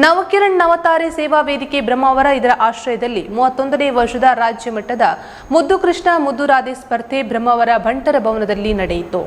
ನವಕಿರಣ್ ನವತಾರೆ ಸೇವಾ ವೇದಿಕೆ ಬ್ರಹ್ಮಾವರ ಇದರ ಆಶ್ರಯದಲ್ಲಿ ಮೂವತ್ತೊಂದನೇ ವರ್ಷದ ರಾಜ್ಯ ಮಟ್ಟದ ಮುದ್ದು ಕೃಷ್ಣ ಮುದ್ದು ರಾಧೆ ಸ್ಪರ್ಧೆ ಬ್ರಹ್ಮಾವರ ಭಂಟರ ಭವನದಲ್ಲಿ ನಡೆಯಿತು.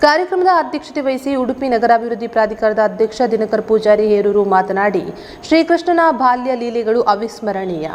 ಕಾರ್ಯಕ್ರಮದ ಅಧ್ಯಕ್ಷತೆ ವಹಿಸಿ ಉಡುಪಿ ನಗರಾಭಿವೃದ್ಧಿ ಪ್ರಾಧಿಕಾರದ ಅಧ್ಯಕ್ಷ ದಿನಕರ್ ಪೂಜಾರಿ ಹೇರೂರು ಮಾತನಾಡಿ, ಶ್ರೀಕೃಷ್ಣನ ಬಾಲ್ಯ ಲೀಲೆಗಳು ಅವಿಸ್ಮರಣೀಯ.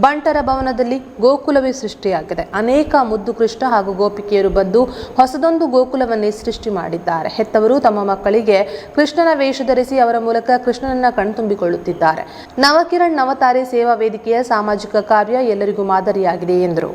ಬಂಟರ ಭವನದಲ್ಲಿ ಗೋಕುಲವೇ ಸೃಷ್ಟಿಯಾಗಿದೆ. ಅನೇಕ ಮುದ್ದು ಕೃಷ್ಣ ಹಾಗೂ ಗೋಪಿಕೆಯರು ಬಂದು ಹೊಸದೊಂದು ಗೋಕುಲವನ್ನೇ ಸೃಷ್ಟಿ ಮಾಡಿದ್ದಾರೆ. ಹೆತ್ತವರು ತಮ್ಮ ಮಕ್ಕಳಿಗೆ ಕೃಷ್ಣನ ವೇಷ ಧರಿಸಿ ಅವರ ಮೂಲಕ ಕೃಷ್ಣನನ್ನ ಕಣ್ತುಂಬಿಕೊಳ್ಳುತ್ತಿದ್ದಾರೆ. ನವಕಿರಣ್ ನವತಾರೆ ಸೇವಾ ವೇದಿಕೆಯ ಸಾಮಾಜಿಕ ಕಾರ್ಯ ಎಲ್ಲರಿಗೂ ಮಾದರಿಯಾಗಿದೆ ಎಂದರು.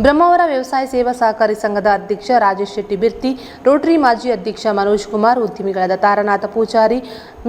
ಬ್ರಹ್ಮಾವರ ವ್ಯವಸಾಯ ಸೇವಾ ಸಹಕಾರಿ ಸಂಘದ ಅಧ್ಯಕ್ಷ ರಾಜೇಶ್ ಶೆಟ್ಟಿ ಬಿರ್ತಿ, ರೋಟರಿ ಮಾಜಿ ಅಧ್ಯಕ್ಷ ಮನೋಜ್ ಕುಮಾರ್, ಉದ್ಯಮಿಗಳಾದ ತಾರನಾಥ ಪೂಜಾರಿ,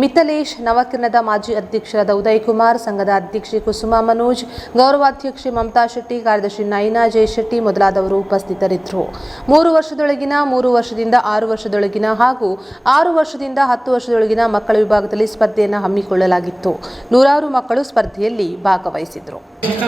ಮಿಥಲೇಶ್ ನವಕಿರಣದ ಮಾಜಿ ಅಧ್ಯಕ್ಷರಾದ ಉದಯ್ ಕುಮಾರ್, ಸಂಘದ ಅಧ್ಯಕ್ಷೆ ಕುಸುಮಾ ಮನೋಜ್, ಗೌರವಾಧ್ಯಕ್ಷೆ ಮಮತಾ ಶೆಟ್ಟಿ, ಕಾರ್ಯದರ್ಶಿ ನೈನಾ ಜಯಶೆಟ್ಟಿ ಮೊದಲಾದವರು ಉಪಸ್ಥಿತರಿದ್ದರು. ಮೂರು ವರ್ಷದೊಳಗಿನ, ಮೂರು ವರ್ಷದಿಂದ ಆರು ವರ್ಷದೊಳಗಿನ ಹಾಗೂ ಆರು ವರ್ಷದಿಂದ ಹತ್ತು ವರ್ಷದೊಳಗಿನ ಮಕ್ಕಳ ವಿಭಾಗದಲ್ಲಿ ಸ್ಪರ್ಧೆಯನ್ನು ಹಮ್ಮಿಕೊಳ್ಳಲಾಗಿತ್ತು. ನೂರಾರು ಮಕ್ಕಳು ಸ್ಪರ್ಧೆಯಲ್ಲಿ ಭಾಗವಹಿಸಿದರು.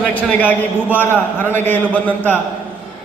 ರಕ್ಷಣೆಗಾಗಿ ಭೂಭಾರ ಹರಣಗೈಯಲು ಬಂದಂಥ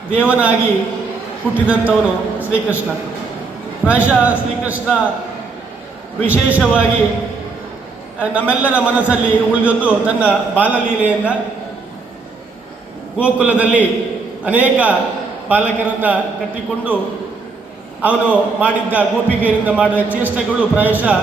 ದೇವನಾಗಿ ಹುಟ್ಟಿದಂಥವನು ಶ್ರೀಕೃಷ್ಣ. ಪ್ರಾಯಶಃ ಶ್ರೀಕೃಷ್ಣ ವಿಶೇಷವಾಗಿ ನಮ್ಮೆಲ್ಲರ ಮನಸ್ಸಲ್ಲಿ ಉಳಿದದ್ದು ತನ್ನ ಬಾಲಲೀಲೆಯಿಂದ ಗೋಕುಲದಲ್ಲಿ ಅನೇಕ ಬಾಲಕರನ್ನು ಕಟ್ಟಿಕೊಂಡು ಅವನು ಮಾಡಿದ್ದ ಗೋಪಿಕೆಯರಿಂದ ಮಾಡಿದ ಚೇಷ್ಟೆಗಳು ಪ್ರಾಯಶಃ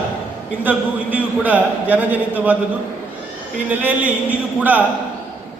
ಇಂದಿಗೂ ಇಂದಿಗೂ ಕೂಡ ಜನಜನಿತವಾದದ್ದು. ಈ ನೆಲೆಯಲ್ಲಿ ಇಂದಿಗೂ ಕೂಡ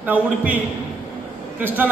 ನಾವು ಉಡುಪಿ ಕೃಷ್ಣನ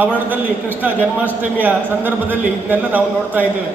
ಆವರಣದಲ್ಲಿ ಕೃಷ್ಣ ಜನ್ಮಾಷ್ಟಮಿಯ ಸಂದರ್ಭದಲ್ಲಿ ಇದನ್ನೆಲ್ಲ ನಾವು ನೋಡ್ತಾ ಇದ್ದೇವೆ.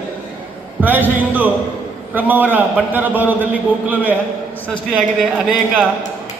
ಪ್ರಾಯಶಃ ಇಂದು ಬ್ರಹ್ಮವರ ಬಂಟರ ಭವನದಲ್ಲಿ ಗೋಕುಲವೇ ಸೃಷ್ಟಿಯಾಗಿದೆ. ಅನೇಕ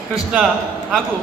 ಕೃಷ್ಣ ಹಾಗೂ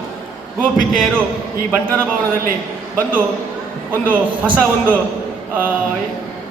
ಗೋಪಿಕೆಯರು ಈ ಬಂಟರ ಭವನದಲ್ಲಿ ಬಂದು ಒಂದು ಹೊಸ ಒಂದು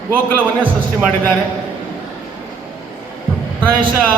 ಗೋಕುಲವನ್ನೇ ಸೃಷ್ಟಿ ಮಾಡಿದ್ದಾರೆ. ಪ್ರಾಯಶಃ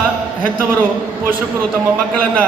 ಹೆತ್ತವರು, ಪೋಷಕರು ತಮ್ಮ ಮಕ್ಕಳನ್ನು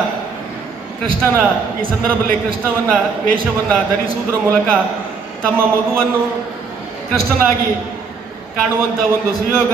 ಕೃಷ್ಣನ ಈ ಸಂದರ್ಭದಲ್ಲಿ ಕೃಷ್ಣವನ್ನು ವೇಷವನ್ನು ಧರಿಸುವುದರ ಮೂಲಕ ತಮ್ಮ ಮಗುವನ್ನು ಕೃಷ್ಣನಾಗಿ ಕಾಣುವಂಥ ಒಂದು ಸುಯೋಗ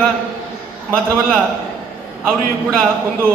ಮಾತ್ರವಲ್ಲ, ಅವರಿಗೂ ಕೂಡ ಒಂದು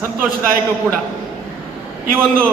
ಸಂತೋಷದಾಯಕ ಕೂಡ. ಈ ಒಂದು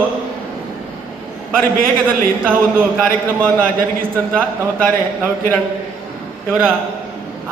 ಬಾರಿ ಬೇಗದಲ್ಲಿ ಇಂತಹ ಒಂದು ಕಾರ್ಯಕ್ರಮವನ್ನು ಜರುಗಿಸಿದಂಥ ನವತಾರೆ ನವಕಿರಣ್ ಇವರ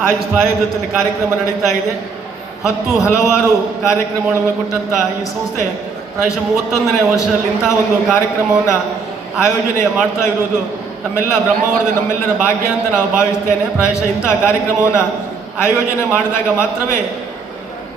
ಆಯು ಕಾರ್ಯಕ್ರಮ ನಡೀತಾ ಇದೆ. ಹತ್ತು ಹಲವಾರು ಕಾರ್ಯಕ್ರಮಗಳನ್ನು ಕೊಟ್ಟಂಥ ಈ ಸಂಸ್ಥೆ ಪ್ರಾಯಶಃ ಮೂವತ್ತೊಂದನೇ ವರ್ಷದಲ್ಲಿ ಇಂತಹ ಒಂದು ಕಾರ್ಯಕ್ರಮವನ್ನು ಆಯೋಜನೆ ಮಾಡ್ತಾ ಇರುವುದು ನಮ್ಮೆಲ್ಲ ಬ್ರಹ್ಮಾವರದ, ನಮ್ಮೆಲ್ಲರ ಭಾಗ್ಯ ಅಂತ ನಾವು ಭಾವಿಸ್ತೇನೆ. ಪ್ರಾಯಶಃ ಇಂತಹ ಕಾರ್ಯಕ್ರಮವನ್ನು ಆಯೋಜನೆ ಮಾಡಿದಾಗ ಮಾತ್ರವೇ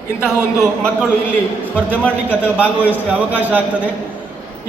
ಇಂತಹ ಒಂದು ಮಕ್ಕಳು ಇಲ್ಲಿ ಸ್ಪರ್ಧೆ ಮಾಡಲಿಕ್ಕೆ ಅಥವಾ ಭಾಗವಹಿಸಲಿಕ್ಕೆ ಅವಕಾಶ ಆಗ್ತದೆ.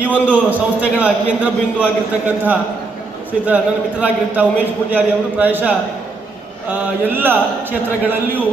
ಈ ಒಂದು ಸಂಸ್ಥೆಗಳ ಕೇಂದ್ರ ಬಿಂದು ಆಗಿರ್ತಕ್ಕಂತಹ ಸಿದ್ಧ ನನ್ನ ಮಿತ್ರರಾಗಿರ್ತ ಉಮೇಶ್ ಪೂಜಾರಿ ಅವರು ಪ್ರಾಯಶಃ ಎಲ್ಲ ಕ್ಷೇತ್ರಗಳಲ್ಲಿಯೂ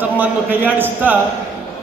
ತಮ್ಮನ್ನು ಕೈಯಾಡಿಸುತ್ತಾ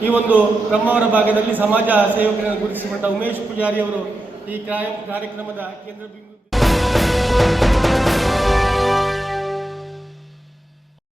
ಈ ಒಂದು ಬ್ರಹ್ಮಾವರ ಭಾಗದಲ್ಲಿ ಸಮಾಜ ಸೇವಕರನ್ನು ಗುರುತಿಸಿಕೊಂಡ ಉಮೇಶ್ ಪೂಜಾರಿ ಅವರು ಈ ಕಾರ್ಯ- ಕಾರ್ಯಕ್ರಮದ ಕೇಂದ್ರ ಬಿಂದು Thank you.